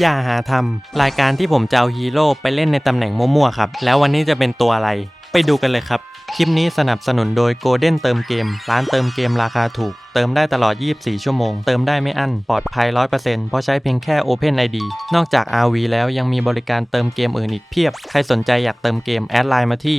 อย่าหาทำรายการที่ผมจะเอาฮีโร่ไปเล่นในตำแหน่งมั่วๆครับ แล้ววันนี้จะเป็นตัวอะไร ไปดูกันเลยครับ คลิปนี้สนับสนุนโดย Golden เติมเกม ร้านเติมเกมราคาถูก เติมได้ตลอด 24 ชั่วโมง เติมได้ไม่อั้น ปลอดภัย 100%เพราะใช้เพียงแค่ Open ID นอกจาก RV แล้วยังมีบริการเติมเกมอื่นอีกเพียบ ใครสนใจอยากเติมเกม แอดไลน์มาที่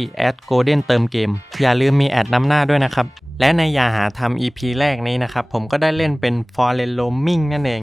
Golden เติมเกม อย่าลืมมีแอดนำหน้าด้วยนะครับ และในยาหาทำ EP แรกนี้นะครับ ผมก็ได้เล่นเป็น f o r e n Roaming นั่นเอง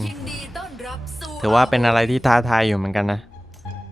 ถือว่าเป็นอะไรที่ท้าทายอยู่เหมือนกันนะ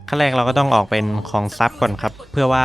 ขั้นแรกเราก็ต้องออกเป็นของซับก่อนครับ เพื่อว่า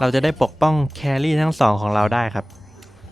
เราจะได้ปกป้องแครี่ทั้งสองของเราได้ครับ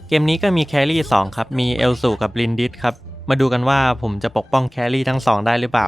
เกมนี้ก็มีแครี่สองครับ มีเอลสูกับลินดิสครับ มาดูกันว่าผมจะปกป้องแครี่ทั้งสองได้หรือเปล่า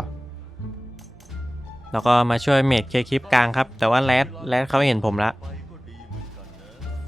แล้วก็มาช่วยเมดเคคลิปกลางครับ แต่ว่าแรดแรดเขาเห็นผมละ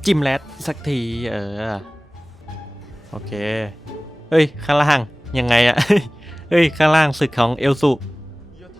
จิ้มแรดสักที เออ โอเค เฮ้ย ข้างล่าง ยังไงอะเฮ้ย ข้างล่างศึกของเอลสุ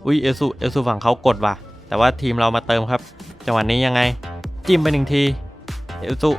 อุ้ยเอลสุเอลสุฝั่งเขากดว่ะ แต่ว่าทีมเรามาเติมครับ จังหวะนี้ยังไง จิ้มไปหนึ่งที เอลสุ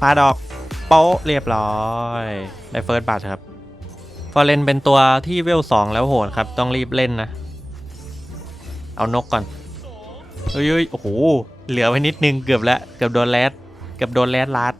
ปาดอกโป๊ะเรียบร้อยได้เฟิร์สบัตครับฟอร์เรนเป็นตัวที่เวลสองแล้วโหดครับ ต้องรีบเล่นนะ เอานกก่อนเฮ้ยเฮ้ยโอ้โห เหลือไว้นิดนึงเกือบแล้ว เกือบโดนแรดเกือบโดนแรดลาด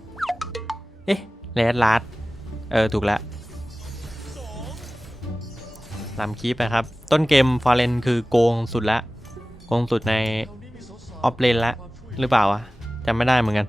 เอ๊ะแรดลาดเออ ถูกแล้ว ลำคีปไปครับ ต้นเกมฟอร์เรนคือโกงสุดละ โกงสุดในออฟเลนละหรือเปล่าวะจำไม่ได้เหมือนกัน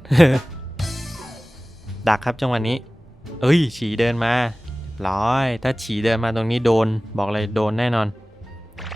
ดักครับจังหวะนี้ เอ้ย ฉีเดินมาร้อย ถ้าฉีเดินมาตรงนี้โดน บอกเลยโดนแน่นอน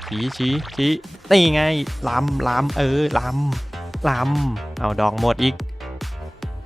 ฉีฉีฉีนี่ไงลำลำเออลำลำเอาดอกหมดอีก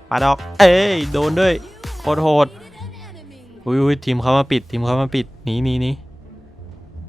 ปาดอก เอ้ย โดนด้วย โคตรโหดอุ้ยอุ้ยทีมเขามาปิด ทีมเขามาปิด หนีหนีหนี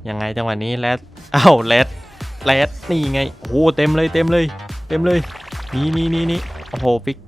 ยังไงจังหวะนี้แรดอ้าวแรดแรดนี่ไงโอ้โหเต็มเลยเต็มเลย เต็มเลยนี่นี่นี่นี่โอ้โหฟิก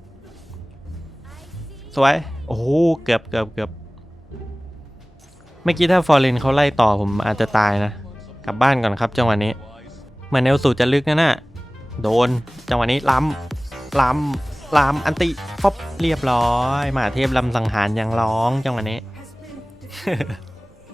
สวยโอ้โหเกือบเกือบเกือบเมื่อกี้ถ้าฟอร์เรนเขาไล่ต่อผมอาจจะตายนะ กลับบ้านก่อนครับจังหวะนี้เหมือนเอลสูจะลึกนะน่ะโดนจังหวะนี้ล้ำล้ำล้ำอันติฟอบเรียบร้อยมาเทพลำสังหารยังร้องจังหวะนี้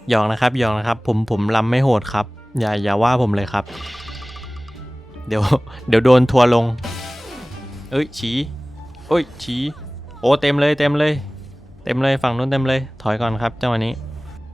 หยอกนะครับหยอกนะครับ ผมผมลำไม่โหดครับ อย่าอย่าว่าผมเลยครับ เดี๋ยว เดี๋ยวโดนทัวลง เอ้ยฉีเอ้ยฉีโอ้เต็มเลยเต็มเลย เต็มเลยฝั่งนู้นเต็มเลย ถอยก่อนครับจังหวะนี้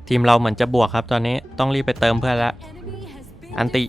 ทีมเราเหมือนจะบวกครับ ตอนนี้ต้องรีบไปเติมเพื่อนละอันติ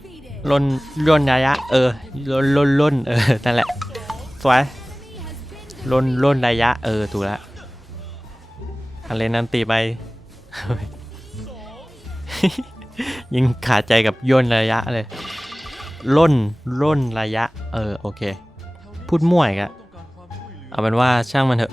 ล่นล่นระยะ เออล่นล่นล่นเออนั่นแหละสวยล่นล่นระยะ เออถูกแล้วอันเลนอันติไป ยังขาดใจกับย่นระยะเลยล่นล่นระยะ เออ โอเค พูดมั่วอีกอะเอาเป็นว่าช่างมันเถอะ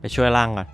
ไปช่วยล่างก่อน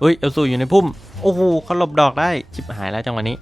เอ้ยเอลซูอยู่ในพุ่ม โอ้โหเขาหลบดอกได้ชิบหายแล้วจังหวะนี้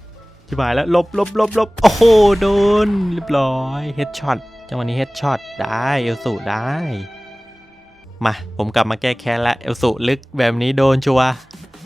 ชิบหายแล้วหลบหลบหลบหลบโอ้โหโดนเรียบร้อยเฮดช็อตจังหวะนี้เฮดช็อตได้เอลสูได้มาผมกลับมาแก้แค้นแล้วเอลสูลึกแบบนี้โดนชัวร์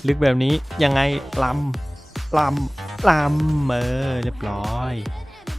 ลึกแบบนี้ยังไงลำ ลำลำเออเรียบร้อย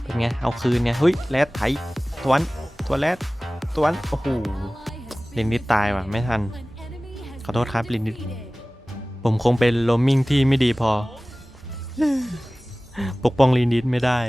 เป็นไง เอาคืนไงเฮ้ยแรดไถทวนทวนแรดทวนโอ้โหลินดิสตายว่ะ ไม่ทัน ขอโทษครับลินดิสผมคงเป็นโรมมิ่งที่ไม่ดีพอ ปกป้องลินดิสไม่ได้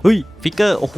เฮ้ยฟิกเกอร์โอ้โห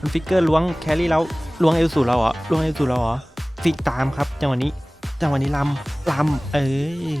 มันฟิกเกอร์ล้วงแครี่เราล้วงเอลสูเราเหรอล้วงเอลสูเราเหรอฟิกตามครับจังหวะนี้จังหวะนี้ลำลำเอ้ย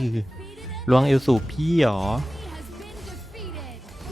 ล้วงเอลสูพี่เหรอ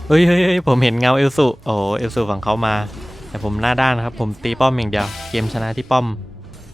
เฮ้ยเฮ้ยเฮ้ยผมเห็นเงาเอลสูโอ้เอลสูฝั่งเขามา แต่ผมหน้าด้านนะครับ ผมตีป้อมอย่างเดียว เกมชนะที่ป้อม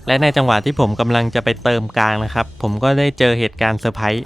และในจังหวะที่ผมกำลังจะไปเติมกลางนะครับ ผมก็ได้เจอเหตุการณ์เซอร์ไพรส์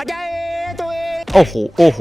โอ้โหโอ้โห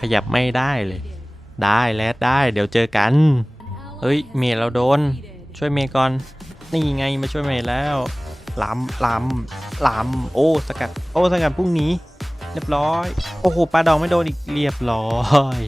ขยับไม่ได้เลย ได้แล้วได้ เดี๋ยวเจอกัน เฮ้ย เมย์เราโดน ช่วยเมย์ก่อน นี่ไงมาช่วยเมย์แล้วล้ำล้ำล้ำโอ้สกัด โอ้สกัดพรุ่งนี้ เรียบร้อย โอ้โหปลาดองไม่โดนอีกเรียบร้อย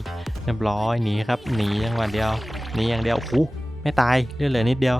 เรียบร้อยหนีครับหนีอย่างวันเดียวหนีอย่างเดียวโอ้โหไม่ตายเลือดเหลือนิดเดียว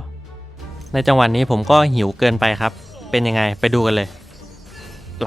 ในจังหวะนี้ผมก็หิวเกินไปครับ เป็นยังไงไปดูกันเลย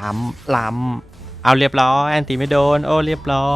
ล้ำล้ำเอาเรียบร้อยแอนตีไม่โดนโอ้เรียบร้อ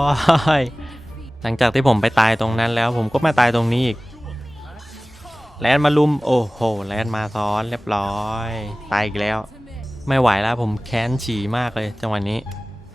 ยหลังจากที่ผมไปตายตรงนั้นแล้ว ผมก็มาตายตรงนี้อีกแลนมาลุมโอ้โหแลนมาซ้อนเรียบร้อย ตายอีกแล้ว ไม่ไหวแล้วผมแค้นฉี่มากเลยจังหวะนี้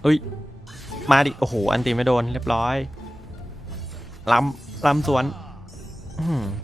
อุ้ย มาดิ โอ้โห อันตีไม่โดนเรียบร้อยลำลำสวน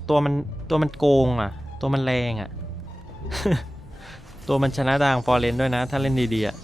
ตัวมันตัวมันโกงอะ ตัวมันแรงอะ ตัวมันชนะดางฟอร์เรนด้วยนะ ถ้าเล่นดีๆอะ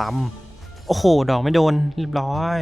ลำโอ้โห ดอกไม่โดนเรียบร้อย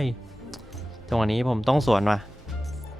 จังหวะนี้ผมต้องสวนว่ะ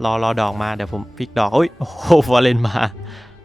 รอรอดอกมาเดี๋ยวผมพลิกดอกโอ้ยโอ้โหฟอร์เรนมา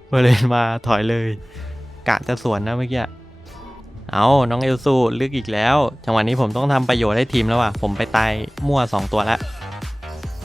ฟอร์เรนมาถอยเลยกะจะสวนนะเมื่อกี้ เอาน้องเอลซูลึกอีกแล้ว จังหวะนี้ผมต้องทำประโยชน์ให้ทีมแล้วว่ะ ผมไปตายมั่ว 2 ตัวแล้ว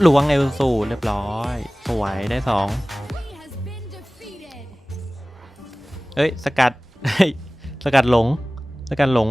ล้วงเอลซูเรียบร้อย สวยได้ 2 เอ้ย สกัด สกัดหลง สกัดหลง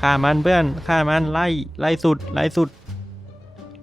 ฆ่ามันเพื่อนฆ่ามันไล่ไล่สุดไล่สุด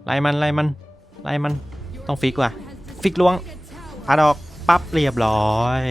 ไล่มันไล่มันไล่มันต้องฟิกว่ะ ฟิกล้วงพาดอกปั๊บเรียบร้อย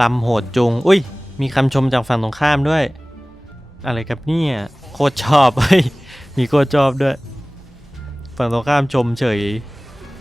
ลำโหดจุง อุ้ย มีคำชมจากฝั่งตรงข้ามด้วย อะไรครับเนี่ยโคตรชอบเฮ้ยมีโคตรชอบด้วย ฝั่งตรงข้ามชมเฉย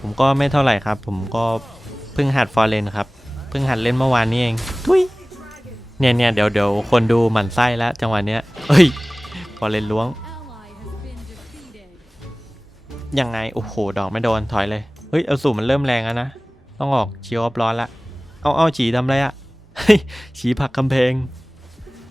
ผมก็ไม่เท่าไหร่ครับ ผมก็เพิ่งหัดฟอร์เรนครับเพิ่งหัดเล่นเมื่อวานนี้เองทุยเนี่ยเนี่ยเดี๋ยวเดี๋ยวคนดูหมั่นไส้แล้วจังหวะเนี้ยเอ้ยฟอร์เรนล้วงยังไง โอ้โห ดอกไม่โดน ถอยเลย เฮ้ย เอาสูมันเริ่มแรงแล้วนะ ต้องออกชีออฟร้อนละ เอาเอาฉีทำไรอะ ฉีผักกำแพง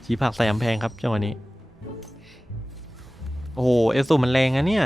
ฉีผักใส่กำแพงครับจังหวะนี้ โอ้โห เอลสูมันแรงอะเนี่ย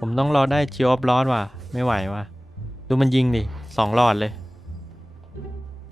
ผมต้องรอได้ชีออฟร้อนว่ะ ไม่ไหวว่ะ ดูมันยิงดิสองหลอดเลย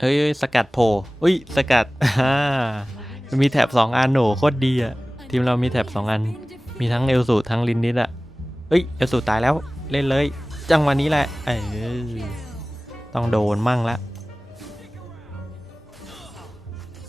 เฮ้ยสกัดโผล่อุ้ย สกัดอ่ามันมีแถบสองอันโหนโคตรดีอะทีมเรามีแถบสองอัน มีทั้งเอลสูทั้งลินนิดอะเอ้ย เอลสูตายแล้ว เล่นเลย จังวะนี้แหละ เออต้องโดนมั่งละ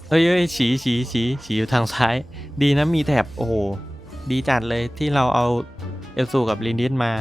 เอ้ยเอ้ยฉีฉีฉีฉีอยู่ทางซ้าย ดีนะมีแถบโอ้โหดีจัดเลยที่เราเอาเอลสูกับลินนิดมา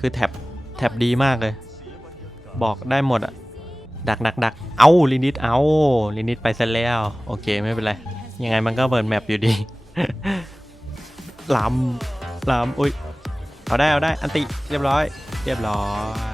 คือแถบแถบดีมากเลย บอกได้หมดอะดักดักดักเอาลินนิดเอาลินนิดไปซะแล้ว โอเคไม่เป็นไร ยังไงมันก็เปิดแมปอยู่ดีลำลำอุ้ยเอาได้เอาได้อันติเรียบร้อย เรียบร้อ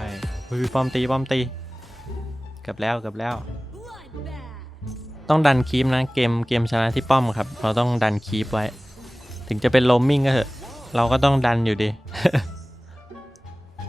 ยอุ้ยป้อมตีป้อมตีเกือบแล้วเกือบแล้ว ต้องดันคีปนะเกมเกมชนะที่ป้อมครับ เราต้องดันคีปไว้ ถึงจะเป็นโลมมิ่งก็เถอะ เราก็ต้องดันอยู่ดี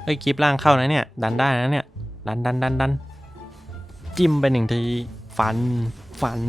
เฮ้ยคีปล่างเข้านะเนี่ย ดันได้นะเนี่ย ดันดันดันดันจิ้มไปหนึ่งทีฟันฟัน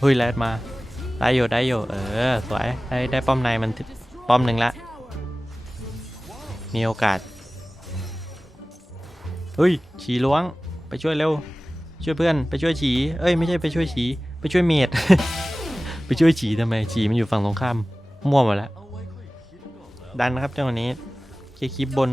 เฮ้ยแรดมาได้อยู่ได้อยู่เออสวยได้ได้ป้อมในมันป้อมหนึ่งละ มีโอกาสเฮ้ยฉีล้วงไปช่วยเร็ว ช่วยเพื่อนไปช่วยฉีเอ้ยไม่ใช่ไปช่วยฉีไปช่วยเมดไปช่วยฉีทำไมฉีมันอยู่ฝั่งตรงข้ามมั่วหมดแล้วดันนะครับจังหวะนี้เคคลิปบน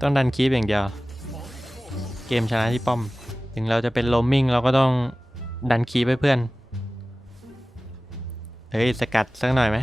ต้องดันคลิปอย่างเดียว เกมชนะที่ป้อม ถึงเราจะเป็นโลมิงเราก็ต้องดันคีย์ไปเพื่อนเฮ้ยสกัดสักหน่อยไหม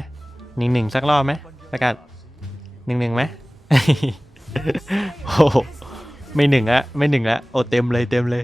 หนึ่งหนึ่งสักรอบไหมสกัดหนึ่งหนึ่งไหมโอ้ ไม่หนึ่งละไม่หนึ่งละโอ้เต็มเลยเต็มเลย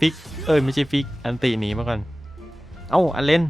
ฟิกเอ้ยไม่ใช่ฟิกอันตีหนีมาก่อน เอ้าอันเล่น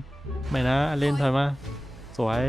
ไม่นะอันเล่นถอยมาสวย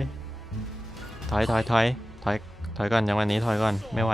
ถอยถอยถอยถอยถอยก่อนจังหวะนี้ถอยก่อนไม่ไหว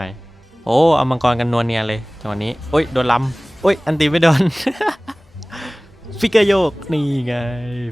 โอ้เอามังกรกันนวลเนียเลยจังหวะนี้โอ้ยโดนลำโอ้ยอันตีไม่โดนฟิกเกอร์โยกนี่ไง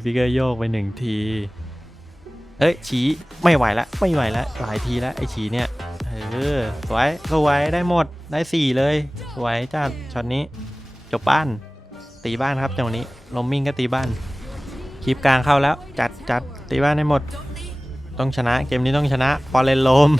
ฟิกเกอร์โยกไปหนึ่งทีเอ้ยฉีไม่ไหวละไม่ไหวละหลายทีแล้วไอฉีเนี่ยเออสวยสวยได้หมดได้สี่เลย สวยจ้าช็อตนี้จบบ้าน ตีบ้านครับจังหวะนี้ลมมิ่งก็ตีบ้านคลิปกลางเข้าแล้ว จัดจัดตีบ้านให้หมด ต้องชนะเกมนี้ต้องชนะฟอเรนโลม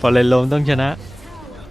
ฟอเรนโลมต้องชนะ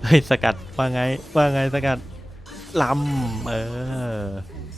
เฮ้ยสกัดว่าไงว่าไงสกัดลำเออ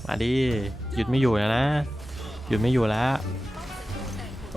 มาดิหยุดไม่อยู่แล้วนะหยุดไม่อยู่แล้ว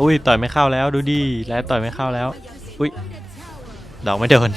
อุ้ยต่อยไม่เข้าแล้วดูดิแล้วต่อยไม่เข้าแล้วอุ้ยดอกไม่โดน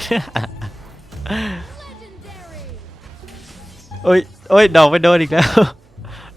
โอ้ยโอ้ยดอกไม่โดนอีกแล้ว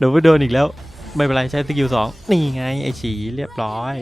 ดอกไม่โดนอีกแล้ว ไม่เป็นไรใช้สกิลสองนี่ไงไอฉีเรียบร้อย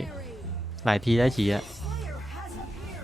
หลายทีได้ฉีอะ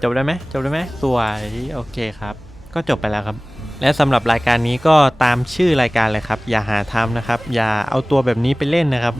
จบได้ไหมจบได้ไหมสวยโอเคครับ ก็จบไปแล้วครับ และสำหรับรายการนี้ก็ตามชื่อรายการเลยครับ อย่าหาทำนะครับ อย่าเอาตัวแบบนี้ไปเล่นนะครับ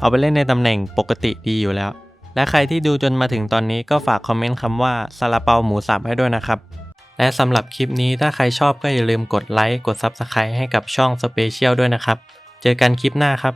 เอาไปเล่นในตำแหน่งปกติดีอยู่แล้ว และใครที่ดูจนมาถึงตอนนี้ก็ฝากคอมเมนต์คำว่าซาลาเปาหมูสับให้ด้วยนะครับ และสำหรับคลิปนี้ถ้าใครชอบก็อย่าลืมกดไลค์ กด Subscribe ให้กับช่อง Special ด้วยนะครับ เจอกันคลิปหน้าครับ